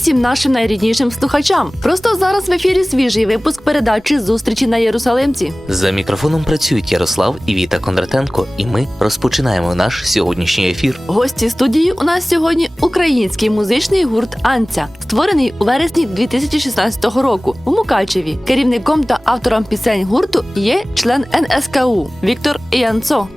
Всім нашим найріднішим слухачам. Просто зараз в ефірі свіжий випуск передачі зустрічі на Єрусалимці. За мікрофоном працюють Ярослав і Віта Кондратенко, і ми розпочинаємо наш сьогоднішній ефір. Гості студії у нас сьогодні український музичний гурт Анця, створений у вересні 2016 року у Мукачеві. Керівником та автором пісень гурту є член НСКУ Віктор Іянцо.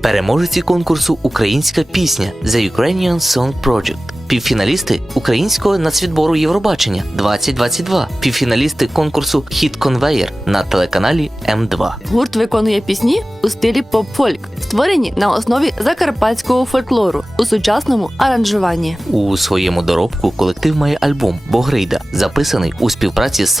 Переможеці конкурсу Українська пісня The Ukrainian Song Project. Півфіналісти українського нацвідбору Євробачення 2022. Півфіналісти конкурсу Хіт Конвеєр на телеканалі М2. Гурт виконує пісні у стилі поп-фольк, створені на основі закарпатського фольклору у сучасному аранжуванні. У своєму доробку колектив має альбом Богрейда, записаний у співпраці з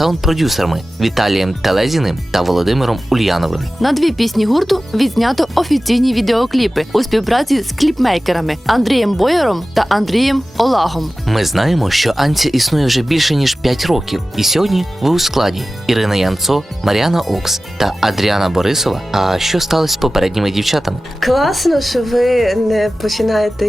саунд-продюсерами Віталієм Телезіним та Володимиром Ульяновим. На дві пісні гурту відзнято офіційні відеокліпи у співпраці з кліпмейкерами Андрієм Бояром та Андрієм Олагом. Ми знаємо, що Анця існує вже більше ніж 5 років, і сьогодні ви у складі Ірина Янцо, Маріана Окс та Адріана Борисова. А що сталося з попередніми дівчатами? Класно, що ви не починаєте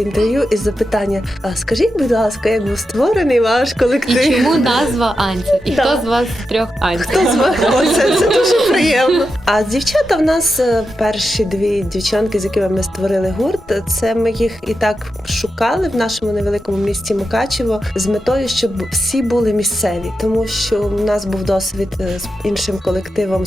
інтерв'ю із запитання. А скажіть, будь ласка, як був створений ваш І колектив? чому назва Анця? І хто з вас трьох Анця? Хто з вас? Оце це дуже приємно. А дівчата в нас е, перші дві дівчонки, з якими ми створили гурт. Це ми їх і так шукали в нашому невеликому місті Мукачево з метою, щоб всі були місцеві, тому що в нас був досвід е, з іншим колективом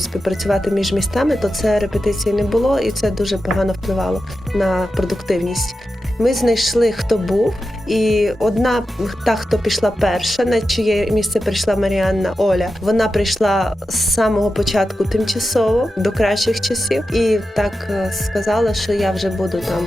співпрацювати між містами, то це репетиції не було, і це дуже погано впливало на продуктивність. Ми знайшли, хто був, і одна та, хто пішла перша, на чиє місце прийшла Маріанна Оля. Вона прийшла з самого початку тимчасово до кращих часів, і так е, сказала, що я вже буду там.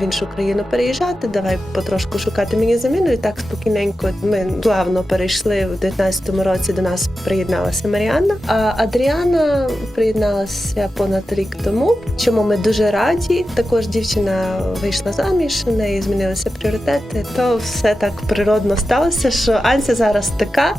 В іншу країну переїжджати, давай потрошку шукати мені заміну. І так спокійненько ми плавно перейшли в 19-му році. До нас приєдналася Маріанна. А Адріана приєдналася понад рік тому. Чому ми дуже раді. Також дівчина вийшла заміж, у неї змінилися пріоритети. То все так природно сталося, що Анця зараз така,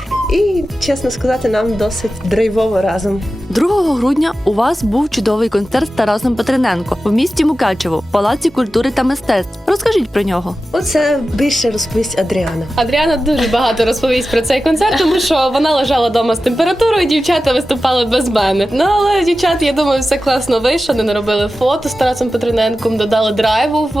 і чесно сказати, нам досить драйвово разом. 2 грудня у вас був чудовий концерт з Тарасом Петриненко в місті Мукачево, в Палаці культури та мистецтв. Розкажіть про нього. Оце більше розповість Адріана. Адріана дуже багато розповість про цей концерт, тому що вона лежала вдома з температурою, дівчата виступали без мене. Ну але дівчата, я думаю, все класно вийшло. Вони наробили фото з Тарасом Петриненком, додали драйву в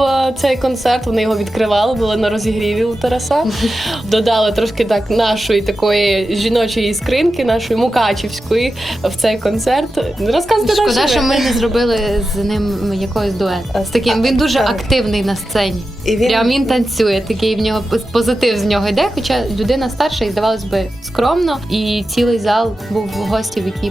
е, цей концерт. Вони його відкривали, були на розігріві у Тараса. Додали трошки так нашої такої жіночої скринки, нашої мукачівської в цей концерт. Розказуйте Шкода, далі що ми не зробили з ним якогось дует. З таким він дуже активний на сцені. І він Прям він танцює, такий в нього позитив з нього йде. Хоча людина старша і здавалось би скромно, і цілий зал був гостів, які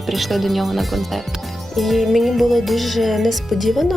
прийшли до нього на концерт. І мені було дуже несподівано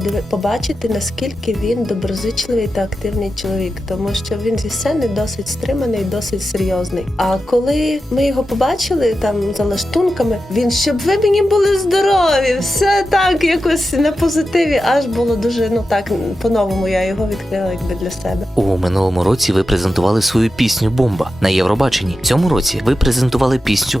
побачити, наскільки він доброзичливий та активний чоловік, тому що він зі сцени досить стриманий, досить серйозний. А коли ми його побачили там за лаштунками, він щоб ви мені були здорові, все так якось на позитиві. Аж було дуже ну так по-новому. Я його відкрила якби для себе. У минулому році ви презентували свою пісню Бомба на Євробаченні. Цьому році ви презентували пісню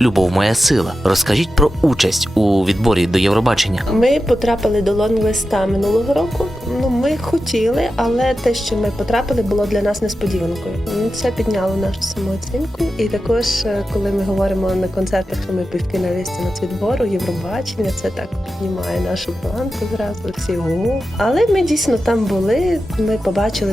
Любов моя сила. Розкажіть про участь у відборі до Євробачення. Ми потрапили до лонглиста минулого року. Ну ми хотіли, але те, що ми потрапили, було для нас несподіванкою. Ну, Це підняло нашу самооцінку. І також, е, коли ми говоримо на концертах, що ми півфіналісти нацвідбору, Євробачення, це так піднімає нашу планку зразу. Всі ого. Але ми дійсно там були. Ми побачили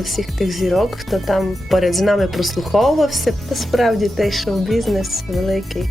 всіх тих зірок, хто там поряд з нами прослуховувався. Насправді той шоу-бізнес великий.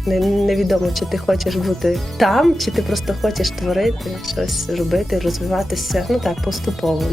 Невідомо, чи ти хочеш бути там, чи ти просто хочеш творити, щось робити, розвиватися. Ну так, поступово.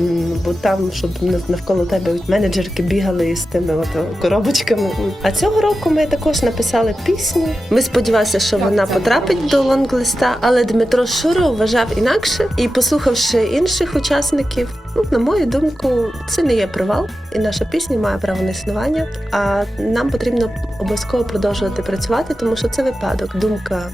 Бо там, щоб нав- навколо тебе менеджерки бігали із тими от коробочками. А цього року ми також написали пісню. Ми сподівалися, що вона потрапить до лонглиста, але Дмитро Шуров вважав інакше. І послухавши інших учасників, ну на мою думку, це не є провал, і наша пісня має право на існування. А нам потрібно обов'язково продовжувати працювати, тому що це випадок. Думка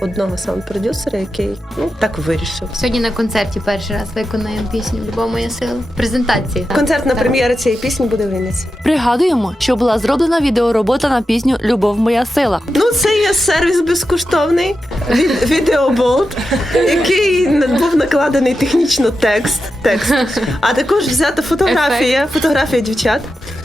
одного саунд-продюсера, який ну так вирішив. Сьогодні на концерті перший раз виконаємо пісню Любов моя сила. Презентації. Концертна Так. прем'єра цієї пісні буде в Вінниці. Пригадуємо, що була зроблена відеоробота на пісню Любов моя сила. Ну, це є сервіс безкоштовний від Відеоболт, який був накладений технічно текст, текст, а також взята фотографія, фотографія дівчат.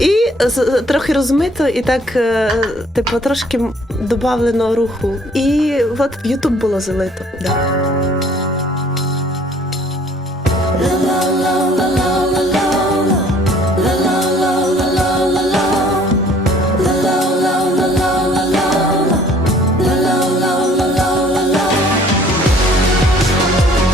І трохи розмито, і так, е, типу, трошки додавлено руху. І от в Ютуб було залито. Да.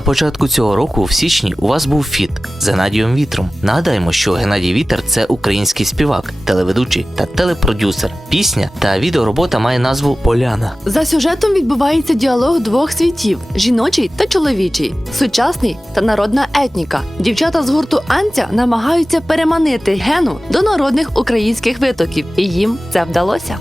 На початку цього року, в січні, у вас був фіт з Геннадієм Вітром. Нагадаємо, що Геннадій Вітер це український співак, телеведучий та телепродюсер. Пісня та відеоробота має назву Поляна. За сюжетом відбувається діалог двох світів: жіночий та чоловічий, сучасний та народна етніка. Дівчата з гурту Анця намагаються переманити гену до народних українських витоків, і їм це вдалося.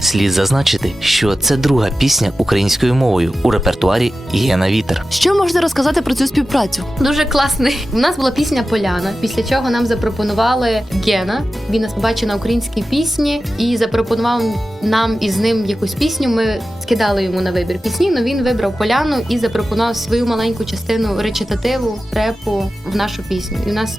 Слід зазначити, що це друга пісня українською мовою у репертуарі Гена Вітер. Що можете розказати про цю співпрацю? Дуже класний. У нас була пісня Поляна, після чого нам запропонували Гена. Він нас побачив на українській пісні і запропонував нам із ним якусь пісню. Ми скидали йому на вибір пісні, але він вибрав поляну і запропонував свою маленьку частину речитативу, репу в нашу пісню. І у нас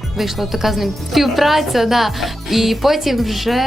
вийшла така з ним співпраця. Да. І потім вже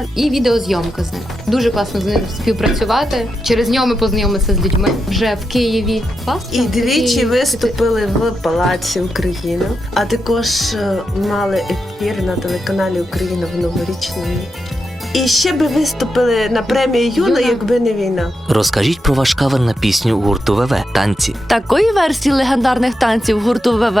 і відеозйомка з ним. Дуже класно з ним співпрацювати. Через нього ми познайомилися з людьми вже в Києві. Класно. І двічі виступили в Палаці Україна, а також е, мали ефір на телеканалі Україна в новорічну ніч. І ще би виступили на премії Юна, Юна. якби не війна. Розкажіть про ваш кавер на пісню гурту ВВ танці. Такої версії легендарних танців гурту ВВ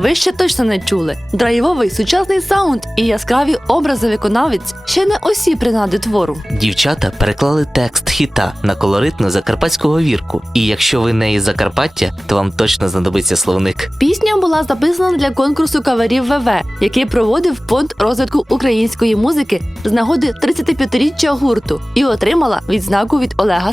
ви ще точно не чули. Драйвовий сучасний саунд і яскраві образи виконавець ще не усі принади твору. Дівчата переклали текст хіта на колоритну закарпатську говірку. І якщо ви не із Закарпаття, то вам точно знадобиться словник. Пісня була записана для конкурсу каверів ВВ, який проводив фонд розвитку української музики з нагоди 35-річчя гурту і отримала відзнаку від Олега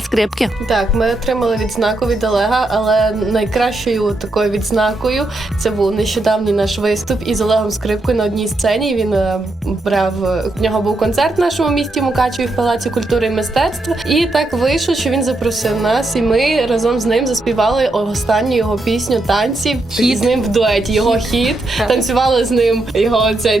Скрипки. Так, ми отримали відзнаку від Олега, але найкращою такою відзнакою це був нещодавній наш виступ із Олегом Скрипкою на одній сцені. Він е, брав в нього був концерт в нашому місті Мукачеві в Палаці культури і мистецтва. І так вийшло, що він запросив нас, і ми разом з ним заспівали останню його пісню танці Хіт. з ним в дуеті. Його хіт танцювали з ним його цей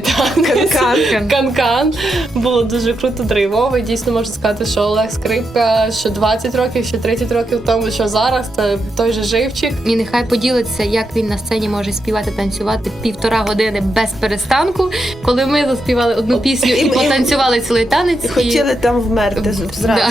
танець. Канкан. Канкан. Було дуже круто, драйвово. І Дійсно можна сказати, що Олег Скрипка, що 20 років, що 30 років тому, що зараз, це той же живчик. І нехай поділиться, як він на сцені може співати, танцювати півтора години без перестанку, коли ми заспівали одну пісню І- потанцювали цілий танець. І хотіли там вмерти зразу. Да.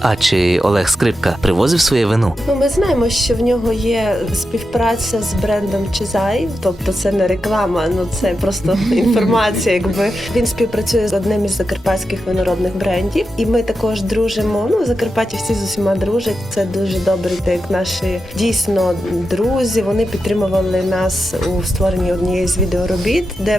А чи Олег Скрипка привозив своє вино? Ну, ми знаємо, що в нього є співпраця з брендом Чизай, тобто це не реклама, ну це просто інформація. Якби він співпрацює з одним із закарпатських виноробних брендів, і ми також дружимо. Ну, в Закарпатті всі з усіма дружать. Це дуже добре, так наші дійсно друзі. Вони підтримували нас у створенні однієї з відеоробіт, де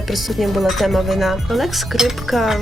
присутня була тема вина. Олег Скрипка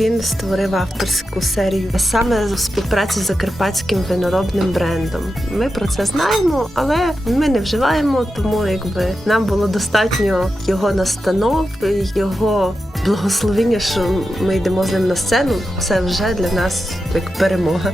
він створив авторську серію саме в співпраці з закарпатським виноробним брендом. Ми про це знаємо, але ми не вживаємо, тому якби нам було достатньо його настанов, його благословіння, що ми йдемо з ним на сцену. Це вже для нас як перемога.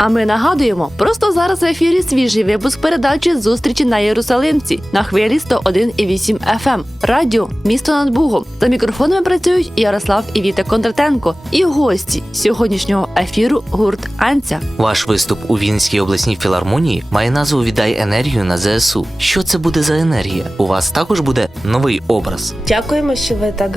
А ми нагадуємо, просто зараз в ефірі свіжий випуск передачі зустрічі на Єрусалимці на хвилі 101,8 FM. Радіо місто над Бугом. За мікрофонами працюють Ярослав і Віта Кондратенко. І гості сьогоднішнього ефіру гурт Анця. Ваш виступ у Вінницькій обласній філармонії має назву Віддай енергію на ЗСУ. Що це буде за енергія? У вас також буде новий образ. Дякуємо, що ви так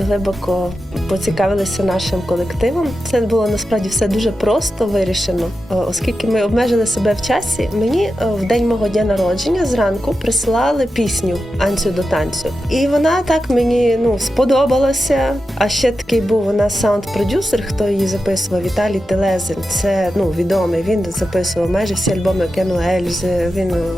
глибоко поцікавилися нашим колективом. Це було насправді все дуже просто вирішено, Е, оскільки ми обмежили себе в часі. Мені е, в день мого дня народження зранку прислали пісню Анцю до танцю, і вона так мені ну сподобалася. А ще такий був у нас саунд-продюсер, хто її записував Віталій Телезин. Це ну відомий. Він записував майже всі альбоми Кену Ельзи. Він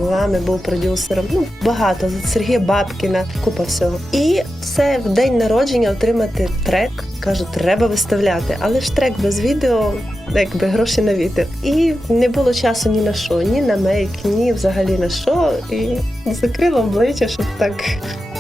вами був продюсером. Ну багато Сергія Бабкіна, купа всього. І це в день народження отримати трек. Кажу, треба виставляти, але ж трек без відео, якби гроші на вітер. І не було часу ні на що, ні на мейк, ні взагалі на що. І закрила обличчя, щоб так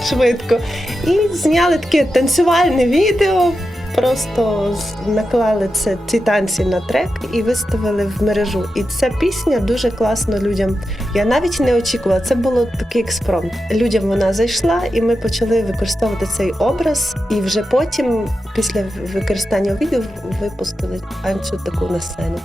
швидко. І зняли таке танцювальне відео. Просто наклали це ці танці на трек і виставили в мережу. І ця пісня дуже класно людям. Я навіть не очікувала. Це було такий експромт. Людям вона зайшла, і ми почали використовувати цей образ. І вже потім, після використання відео, випустили Анцю таку на сцену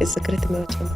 із закритими очима.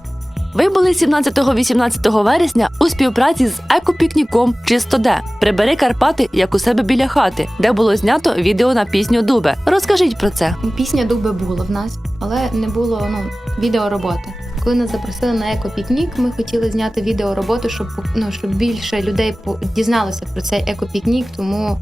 Ви були 17-18 вересня у співпраці з екопікніком Чисто де прибери Карпати як у себе біля хати, де було знято відео на пісню Дубе. Розкажіть про це. Пісня дуби була в нас, але не було ну, відеороботи. Коли нас запросили на екопікнік, ми хотіли зняти відеороботу, щоб ну, щоб більше людей дізналося про цей екопікнік, тому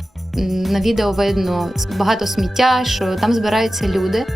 на відео видно багато сміття, що там збираються люди.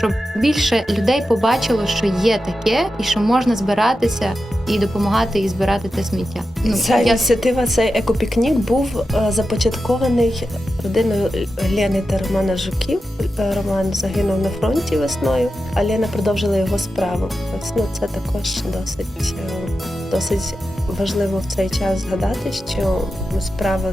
Щоб більше людей побачило, що є таке, і що можна збиратися і допомагати і збирати те сміття. Ну Ця я ініціатива, цей екопікнік був е, започаткований родиною Лени та Романа Жуків. Е, Роман загинув на фронті весною, а Лена продовжила його справу. Ось ну це також досить, е, досить важливо в цей час згадати, що справа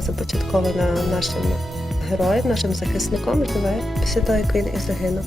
започаткована нашим героєм, нашим захисником живе після того, як він і загинув.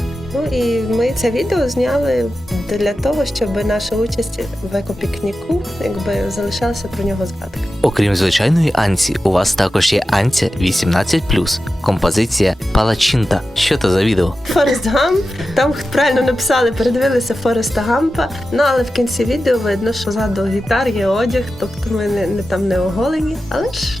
Ну і ми це відео зняли для того, щоб наша участь в екопікніку якби залишалася про нього згадка. Окрім звичайної Анці, у вас також є Анця 18+, композиція Палачинта. Що це за відео? Форест Гамп, там правильно написали, передивилися Фореста Гампа. Ну але в кінці відео видно, що ззаду гітар є одяг, тобто ми не, не там не оголені. Але ж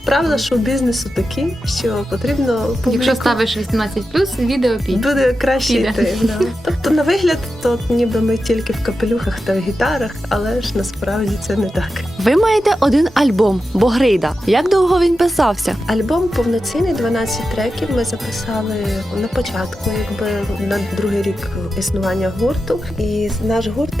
правила шоу-бізнесу такі, що потрібно якщо публіку ставиш 18+, відео піде. буде краще Піде. йти. Да. Тобто на вигляд, то ніби ми тільки в капелюхах та в гітарах, але ж насправді це не так. Ви маєте один альбом Богрейда. Як довго він писався? Альбом повноцінний 12 треків. Ми записали на початку, якби на другий рік існування гурту. І наш гурт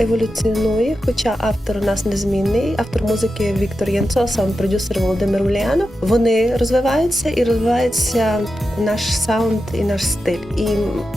еволюціонує, хоча автор у нас незмінний. Автор музики Віктор Янцо, саунд-продюсер Володимир Ульянов. Вони розвиваються і розвивається наш саунд і наш стиль. І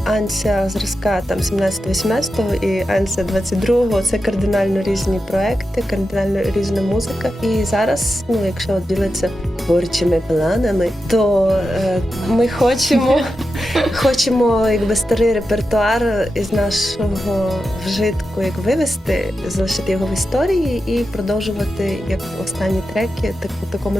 Анця зразка там 17-18 і Анця 22-го це кардинально різні проекти, кардинально різна музика. І зараз, ну якщо от ділитися творчими планами, то е, ми хочемо, хочемо якби старий репертуар із нашого вжитку як вивести, залишити його в історії і продовжувати як останні треки так, у такому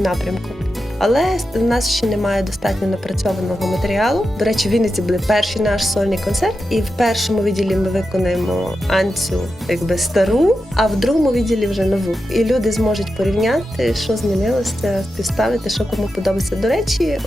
напрямку. Але в нас ще немає достатньо напрацьованого матеріалу. До речі, в Вінниці буде перший наш сольний концерт, і в першому відділі ми виконаємо Анцю якби стару, а в другому відділі вже нову. І люди зможуть порівняти, що змінилося, співставити, що кому подобається. До речі,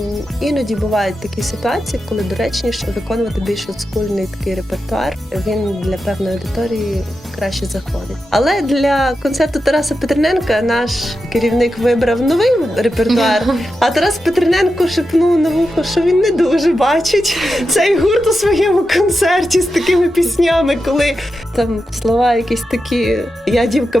іноді бувають такі ситуації, коли доречніше виконувати більш олдскульний такий репертуар. Він для певної аудиторії краще заходить. Але для концерту Тараса Петрененка наш керівник вибрав новий репертуар. А Тарас Петрененко шепнув на вухо, що він не дуже бачить цей гурт у своєму концерті з такими піснями, коли там слова якісь такі Я дівка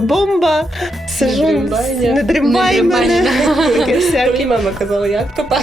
бомба, сижу, Не дрімай, ні. не дрімай, мене. Таке всяке. Мама казала, як то так.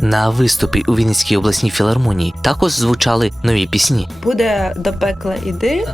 На виступі у Вінницькій обласній філармонії також звучали нові пісні. Буде до пекла іди.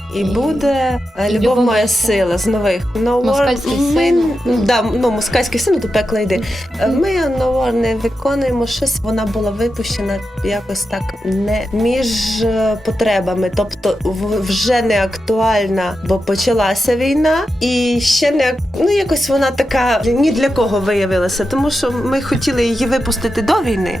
І буде е, любов моя сила з нових No War. Ми син. да, ну москальський син до пекла йди. Е, Ми No War не виконуємо щось. Вона була випущена якось так не між е, потребами, тобто вже не актуальна, бо почалася війна, і ще не ну якось вона така ні для кого виявилася, тому що ми хотіли її випустити до війни,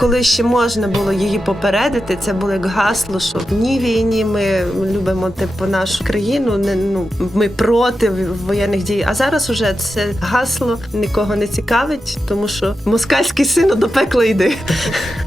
коли ще можна було її попередити. Це було як гасло, що ні війні, ми любимо типу нашу країну. Не ну ми проти воєнних дій. А зараз уже це гасло нікого не цікавить, тому що москальський син до пекла йди.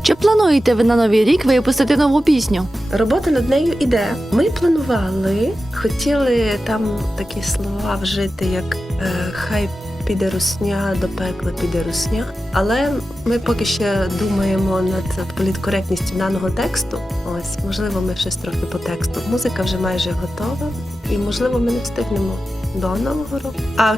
Чи плануєте ви на новий рік випустити нову пісню? Робота над нею іде. Ми планували, хотіли там такі слова вжити, як е, хай піде русня, до пекла піде русня. Але ми поки ще думаємо над політкоректністю даного тексту. Ось, можливо, ми щось трохи по тексту. Музика вже майже готова, і можливо, ми не встигнемо до нового року. А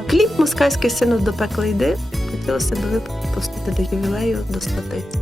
кліп москальський сину до пекла йди. Хотілося б випустити до ювілею до стотиці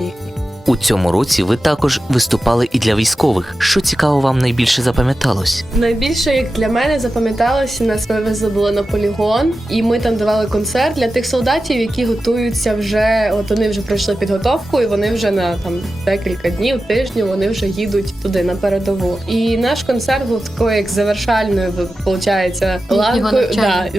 їхніх. У цьому році ви також виступали і для військових. Що цікаво вам найбільше запам'яталось? Найбільше, як для мене, запам'яталося, нас вивезли було на полігон, і ми там давали концерт для тих солдатів, які готуються вже. От вони вже пройшли підготовку, і вони вже на там декілька днів, тижнів вони вже їдуть туди на передову. І наш концерт був такою, як завершальною, виходить, ланкою да,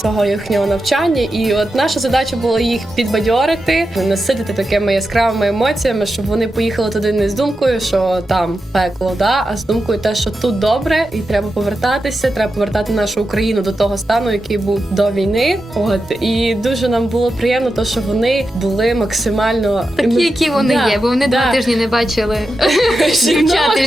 цього їхнього навчання. І от наша задача була їх підбадьорити, наситити такими яскравими емоціями, щоб вони поїхали туди не з думкою, що там пекло, да, а з думкою те, що тут добре, і треба повертатися. Треба повертати нашу Україну до того стану, який був до війни. От і дуже нам було приємно, то що вони були максимально Такі, які вони Да, є, бо вони да. два тижні не бачили дівчат і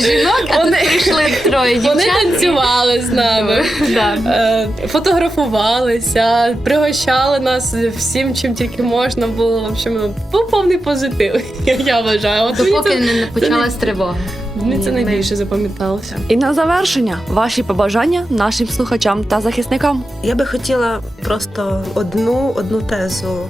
жінок, а Вони- тут прийшли троє дівчат. Вони танцювали з нами. Да. Е, Фотографувалися, пригощали нас всім, чим тільки можна було. В общем, ну, був повний позитив. Я вважаю. От мені Допоки це, не почалась тривога. мені це найбільше запам'яталося. І на завершення ваші побажання нашим слухачам та захисникам. Я би хотіла просто одну одну тезу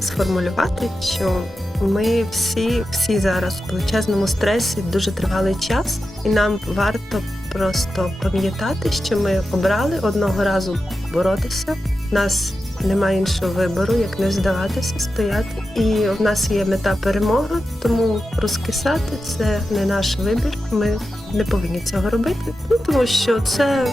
сформулювати, що ми всі, всі зараз в величезному стресі дуже тривалий час, і нам варто просто пам'ятати, що ми обрали одного разу боротися. Нас немає іншого вибору, як не здаватися, стояти. І в нас є мета перемога, тому розкисати це не наш вибір. Ми не повинні цього робити. Ну тому що це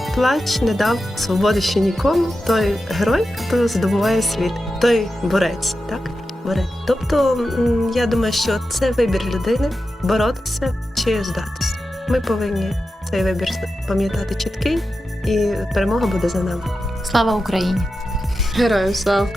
плач не дав свободи ще нікому. Той герой, хто здобуває світ, той борець, так? Борець. Тобто я думаю, що це вибір людини боротися чи здатися. Ми повинні цей вибір пам'ятати чіткий, і перемога буде за нами. Слава Україні! Героям слава.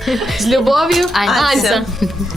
З любов'ю, Анця. Анця.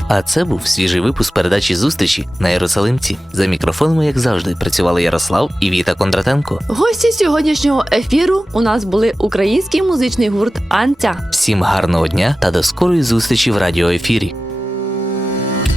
А це був свіжий випуск передачі зустрічі на Єрусалимці. За мікрофонами, як завжди, працювали Ярослав і Віта Кондратенко. Гості сьогоднішнього ефіру у нас були український музичний гурт Анця. Всім гарного дня та до скорої зустрічі в радіоефірі.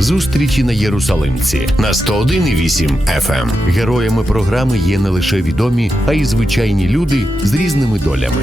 Зустрічі на Єрусалимці на 101,8 FM. Героями програми є не лише відомі, а й звичайні люди з різними долями.